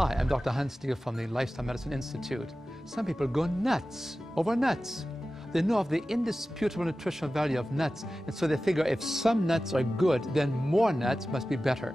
Hi, I'm Dr. Hans Diehl from the Lifestyle Medicine Institute. Some people go nuts over nuts. They know of the indisputable nutritional value of nuts, and so they figure if some nuts are good, then more nuts must be better.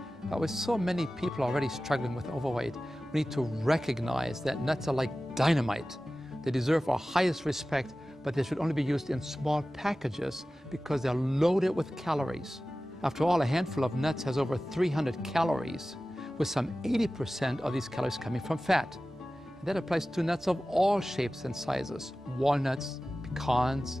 But with so many people already struggling with overweight, we need to recognize that nuts are like dynamite. They deserve our highest respect, but they should only be used in small packages because they're loaded with calories. After all, a handful of nuts has over 300 calories, with some 80% of these calories coming from fat. And that applies to nuts of all shapes and sizes walnuts, pecans,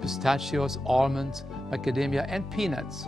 pistachios, almonds, macadamia, and peanuts.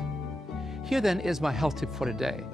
Here then is my health tip for today.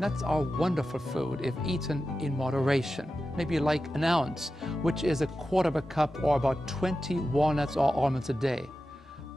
Nuts are wonderful food if eaten in moderation, maybe like an ounce, which is a quarter of a cup or about 20 walnuts or almonds a day.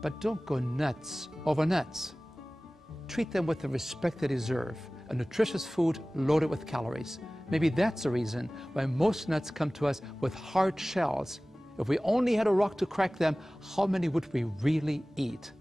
But don't go nuts over nuts. Treat them with the respect they deserve, a nutritious food loaded with calories. Maybe that's the reason why most nuts come to us with hard shells. If we only had a rock to crack them, how many would we really eat?